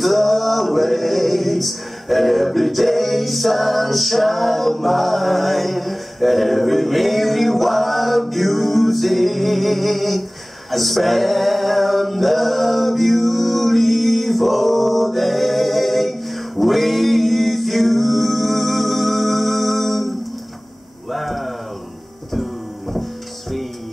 the waves. Every day sun shall mine, every merry wild music. I spend the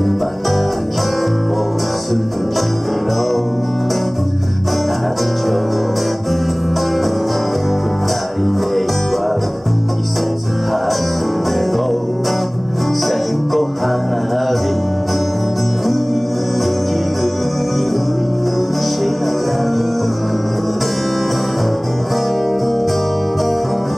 Và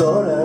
horas.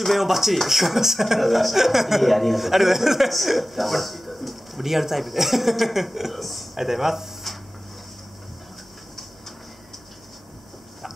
口笛をバッチリ聞こえました。ありがとうございま。ありがとうございます。ます。リアルタイプで。ありがとうございます。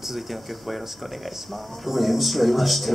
続いての曲をよろしくお願いします。特に MC て。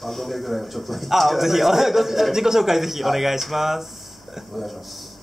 バンドぐらいちょっと。あ、ぜひ、自己紹介ぜひお願いします。お願いします。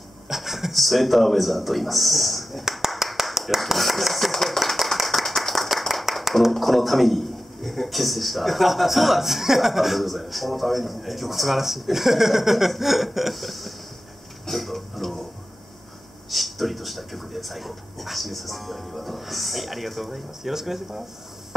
スウェーターウェザーと言います。よろしくお願いします。この、このために。結成した。そうなんです。ねバンドでございます。そのために2曲素晴らしい ちょっとあのしっとりとした曲で最後締めさせていただければと思います。はいありがとうございます。よろしくお願いします。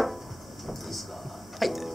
いいですか？はい